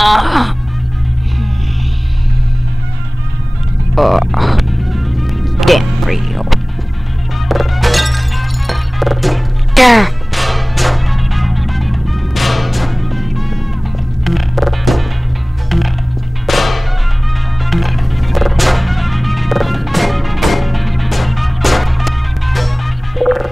Ah. Oh. Damn real. Yeah.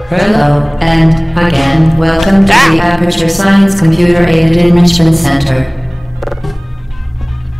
Hello, and again, welcome to the Aperture Science Computer Aided Enrichment Center.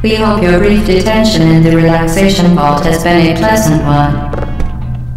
We hope your brief detention in the relaxation vault has been a pleasant one.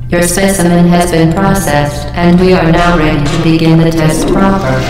Your specimen has been processed, and we are now ready to begin the test proper.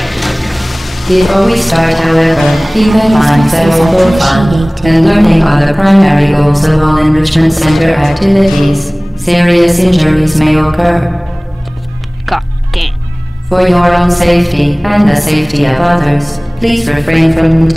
Before we start, however, keep in mind that although fun and learning are the primary goals of all Enrichment Center activities, serious injuries may occur. For your own safety and the safety of others, please refrain from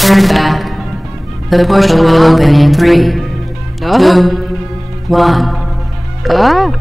turn back. The portal will open in three, No. two, one. Ah.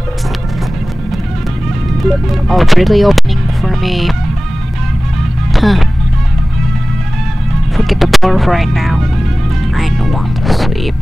Oh, really opening for me. Huh. Forget the bar right now. I don't want to sleep.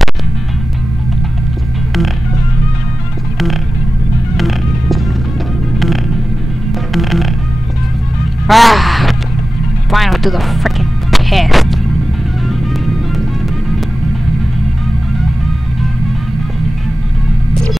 Do the freaking